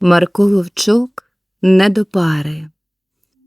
Марко Вовчок не до пари.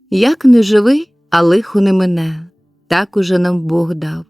Як не живий, а лихо не мине, так уже нам Бог дав,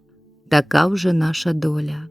така вже наша доля.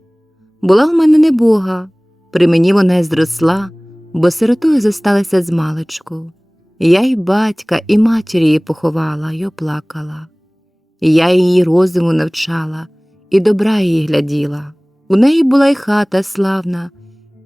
Була в мене не Бога, при мені вона й зросла, бо сиротою зосталася з маличку. Я й батька, і матір її поховала й оплакала. Я її розуму навчала, і добра її гляділа. У неї була й хата славна,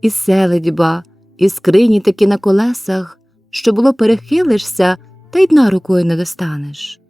і селедьба, і скрині такі на колесах, що було перехилишся, та й дна рукою не достанеш.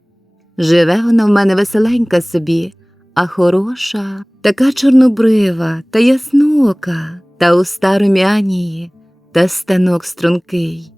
Живе вона в мене веселенька собі, а хороша, така чорнобрива та яснока, та уста рум'янії, та станок стрункий.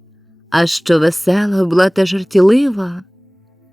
А що весела була та жартілива,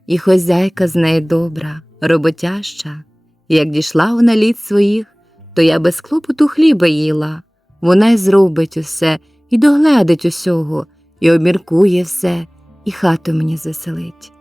і хозяйка з неї добра, роботяща. Як дійшла вона літ своїх, то я без клопоту хліба їла. Вона й зробить усе, і догледить усього, і обміркує все, і хату мені заселить.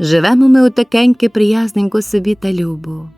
Живемо ми отакеньке приязненько собі та любо.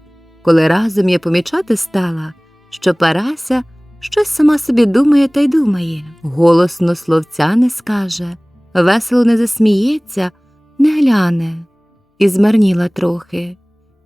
Коли разом я помічати стала, що Парася щось сама собі думає та й думає, голосно словця не скаже, весело не засміється, не гляне, і змарніла трохи.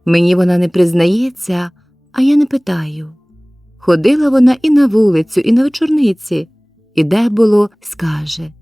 Мені вона не признається, а я не питаю. Ходила вона і на вулицю, і на вечорниці, і де було, скаже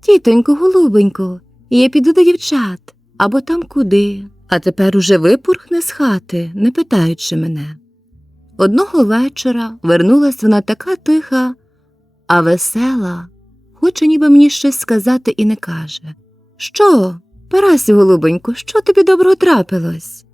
Тітонько, голубенько, я піду до дівчат або там куди, а тепер уже випурхне з хати, не питаючи мене. Одного вечора вернулась вона така тиха, а весела, хоче ніби мені щось сказати і не каже. Що, Парасю, голубенько, що тобі доброго трапилось?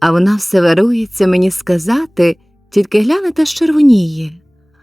А вона все варується мені сказати, тільки гляне та щервоніє.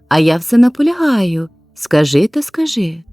А я все наполягаю скажи та скажи.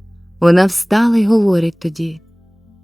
Вона встала й говорить тоді.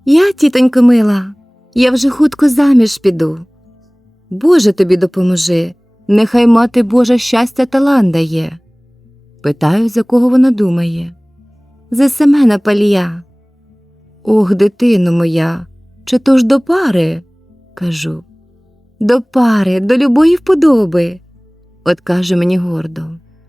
Я, тітонько мила, я вже хутко заміж піду. Боже тобі допоможи, нехай мати Божа щастя талан дає. Питаю, за кого вона думає. За Семена Палія. Ох, дитино моя, чи то ж до пари? кажу. До пари, до любої вподоби, от каже мені гордо.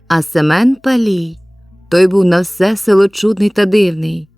А Семен Палій, той був на все село чудний та дивний.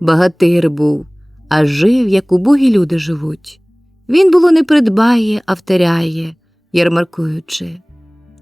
Багатир був, а жив, як убогі люди живуть. Він було не придбає, а втеряє, ярмаркуючи.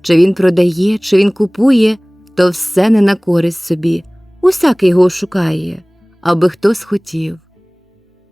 Чи він продає, чи він купує, то все не на користь собі, усякий його шукає, аби хтось хотів.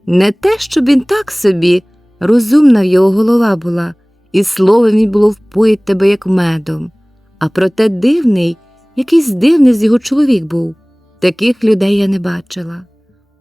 Не те, щоб він так собі, розумна в його голова була, і словом він було впоїть тебе, як медом, а проте дивний, якийсь дивний з його чоловік був. Таких людей я не бачила.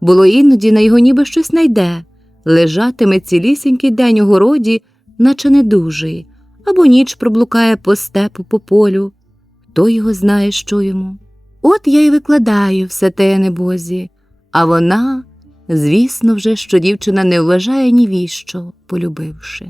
Було іноді на його ніби щось найде, лежатиме цілісінький день у городі, наче недужий, або ніч проблукає по степу, по полю. Хто його знає, що йому? От я й викладаю все те небозі, а вона, звісно, вже, що дівчина не вважає ні віщо, полюбивши.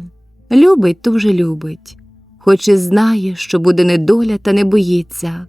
Любить, то вже любить, хоч і знає, що буде недоля, та не боїться,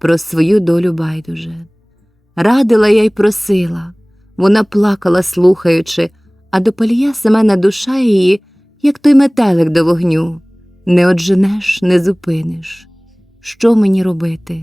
про свою долю байдуже. Радила я й просила. Вона плакала, слухаючи, а до палія Семена душа її, як той метелик до вогню. Не одженеш, не зупиниш. Що мені робити?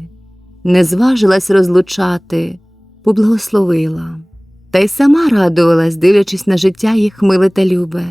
Не зважилась розлучати, поблагословила. Та й сама радувалась, дивлячись на життя їх миле та любе.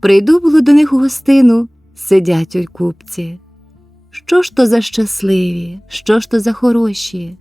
Прийду було до них у гостину, сидять у купці. Що ж то за щасливі, що ж то за хороші?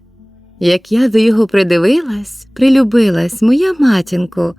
Як я до його придивилась, прилюбилась, моя матінко,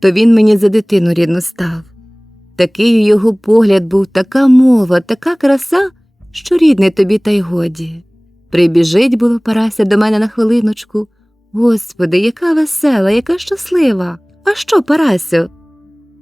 то він мені за дитину рідну став. Такий у його погляд був така мова, така краса, що рідний тобі, та й годі. Прибіжить було Парася до мене на хвилиночку. Господи, яка весела, яка щаслива. А що, Парасю?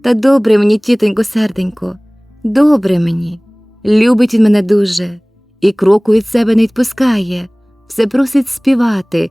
Та добре мені, тітонько, серденько, добре мені. Любить він мене дуже, і кроку від себе не відпускає, все просить співати.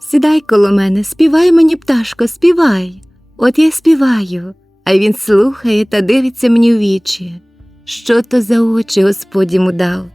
Сідай коло мене, співай мені, пташко, співай. От я співаю, а він слухає та дивиться мені в вічі. Що то за очі Господь йому дав?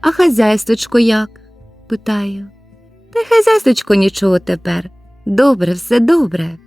А хазяйствочко як? питаю. Та й хазяйствочко нічого тепер. Добре, все добре.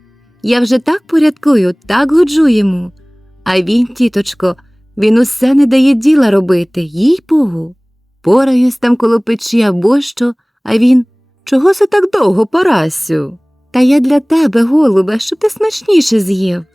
Я вже так порядкую, так годжу йому. А він, тіточко, він усе не дає діла робити, їй богу. Пораюсь там коло печі або що, а він чого це так довго, Парасю? Та я для тебе, голубе, щоб ти смачніше з'їв.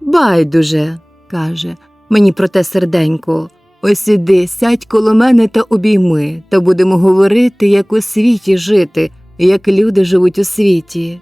Байдуже, каже, мені про те серденько. Ось іди, сядь коло мене та обійми, та будемо говорити, як у світі жити, як люди живуть у світі.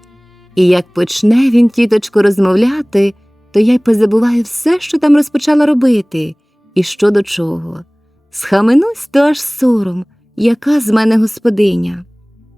І як почне він, тіточко, розмовляти, то я й позабуваю все, що там розпочала робити, і що до чого. Схаменусь, то аж сором, яка з мене господиня.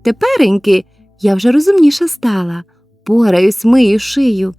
Тепереньки я вже розумніша стала, пораюсь, мию шию,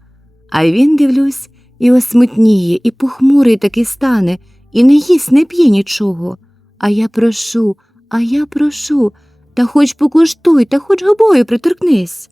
а він, дивлюсь, і осмутніє, і похмурий таки стане, і не їсть, не п'є нічого. А я прошу, а я прошу, та хоч покуштуй, та хоч губою приторкнись.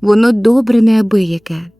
Воно добре неабияке.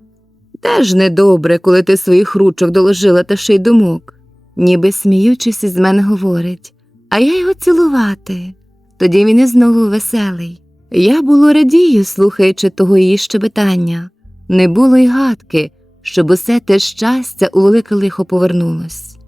Де ж не коли ти своїх ручок доложила та ще й думок, ніби сміючись із мене говорить, а я його цілувати. Тоді він і знову веселий. Я було радію, слухаючи того її щебетання. Не було й гадки, щоб усе те щастя у велике лихо повернулось.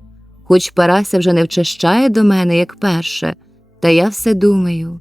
Хоч Парася вже не вчащає до мене, як перше, та я все думаю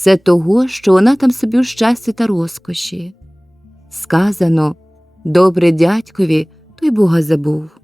все того, що вона там собі у щасті та розкоші. Сказано добре дядькові, той Бога забув.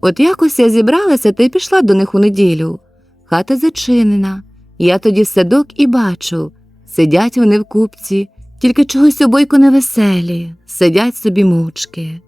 От якось я зібралася та й пішла до них у неділю. Хата зачинена. Я тоді в садок і бачу сидять вони в купці, тільки чогось обойко невеселі, сидять собі мовчки.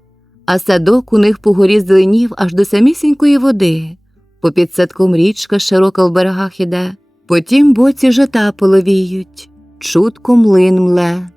А садок у них по горі зеленів аж до самісінької води. Попід садком річка широка в берегах іде, по тім боці жота половіють, чутко млин мле.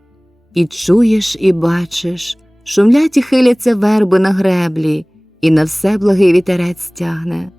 І чуєш, і бачиш, шумлять і хиляться верби на греблі, і на все благий вітерець стягне.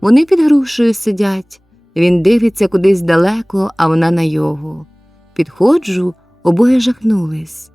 Вони під грушею сидять, він дивиться кудись далеко, а вона на його. Підходжу, обоє жахнулись.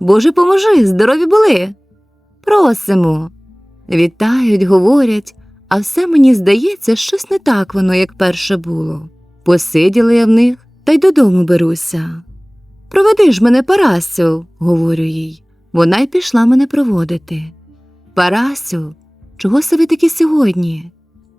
Боже, поможи, здорові були. Просимо. Вітають, говорять, а все мені здається, щось не так воно, як перше було. Посиділа я в них та й додому беруся. Проведи ж мене, Парасю, говорю їй. Вона й пішла мене проводити. Парасю, чого се ви такі сьогодні?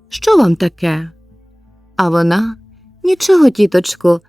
Що вам таке? А вона нічого, тіточко,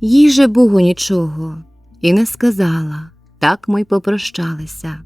їй же Богу нічого. І не сказала. Так ми й попрощалися.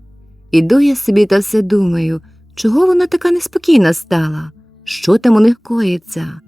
Іду я собі та все думаю, чого вона така неспокійна стала, що там у них коїться.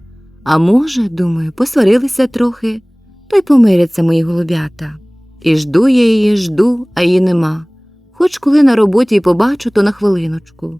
А може, думаю, посварилися трохи, то й помиряться мої голубята. І жду я її, жду, а її нема. Хоч коли на роботі й побачу, то на хвилиночку.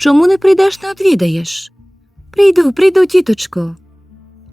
Чому не прийдеш не одвідаєш? Прийду, прийду, тіточко.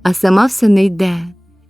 А сама все не йде,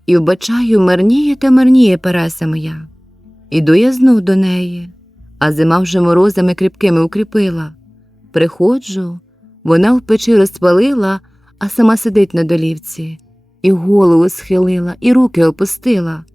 і вбачаю, марніє та марніє Парася моя. Іду я знов до неї, а зима вже морозами кріпкими укріпила. Приходжу, вона в печі розпалила, а сама сидить на долівці, і голову схилила, і руки опустила.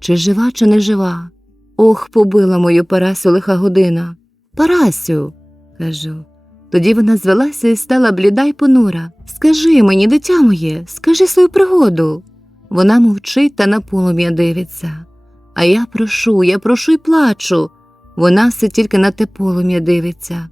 Чи жива, чи не жива? Ох, побила мою Парасю лиха година. Парасю, кажу. Тоді вона звелася і стала бліда й понура. Скажи мені, дитя моє, скажи свою пригоду. Вона мовчить та на полум'я дивиться. А я прошу, я прошу й плачу. Вона все тільки на те полум'я дивиться.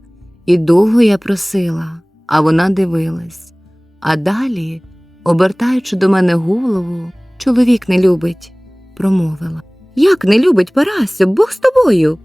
І довго я просила, а вона дивилась. А далі, обертаючи до мене голову, чоловік не любить, промовила. Як не любить Парасю, Бог з тобою?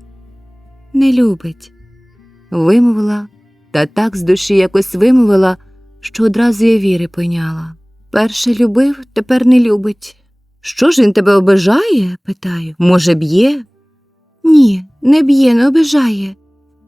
Не любить, вимовила, та так з душі якось вимовила, що одразу я віри пойняла. Перше любив, тепер не любить. Що ж він тебе обижає? питаю. Може, б'є? Ні, не б'є, не обижає,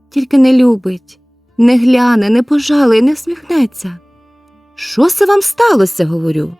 тільки не любить, не гляне, не пожалує, не всміхнеться. Що це вам сталося? говорю.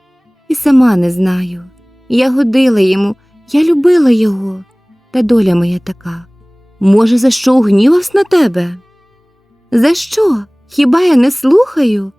І сама не знаю. Я годила йому, я любила його, та доля моя така. Може, за що угнівався на тебе? За що? Хіба я не слухаю?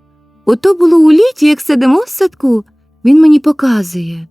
Ото було у літі, як сидимо в садку, він мені показує.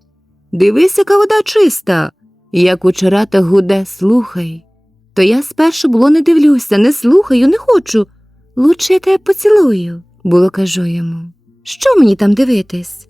Дивись, яка вода чиста. Як учора та гуде, слухай. То я спершу було не дивлюся, не слухаю, не хочу. Лучше я тебе поцілую, було кажу йому. Що мені там дивитись?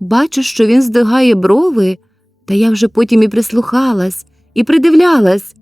Бачу, що він здигає брови, та я вже потім і прислухалась, і придивлялась,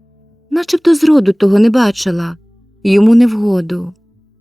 начебто зроду того не бачила, йому не вгоду.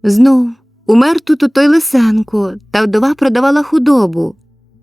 Знов умер тут той Лисенко, та вдова продавала худобу.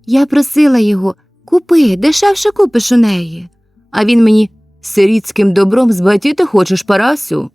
Я просила його купи, дешевше купиш у неї. А він мені Сирітським добром збагатіти хочеш, Парасю?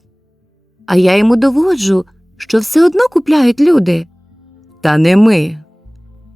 А я йому доводжу, що все одно купляють люди. Та не ми.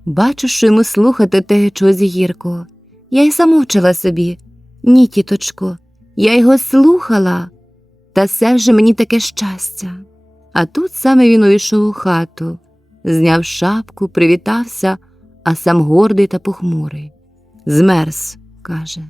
Бачу, що йому слухати те чогось гірко. Я й замовчала собі. Ні, тіточко, я його слухала, та все вже мені таке щастя. А тут саме він увійшов у хату, зняв шапку, привітався, а сам гордий та похмурий. Змерз, каже.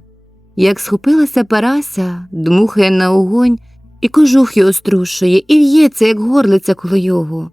Як схопилася Парася, дмухає на огонь, і кожух його струшує, і в'ється, як горлиця коло його.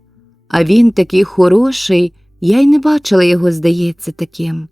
А він такий хороший, я й не бачила його, здається, таким.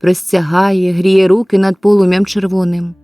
Простягає, гріє руки над полум'ям червоним,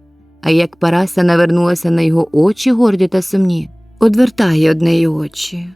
а як Парася навернулася на його очі горді та сумні, одвертає од неї очі.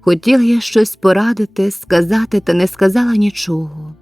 Хотіла я щось порадити, сказати, та не сказала нічого.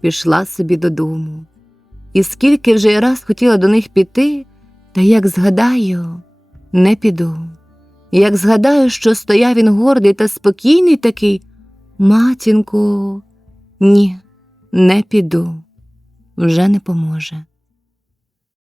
Пішла собі додому. І скільки вже я раз хотіла до них піти, та як згадаю, не піду. Як згадаю, що стояв він гордий та спокійний такий, матінко, ні, не піду, вже не поможе.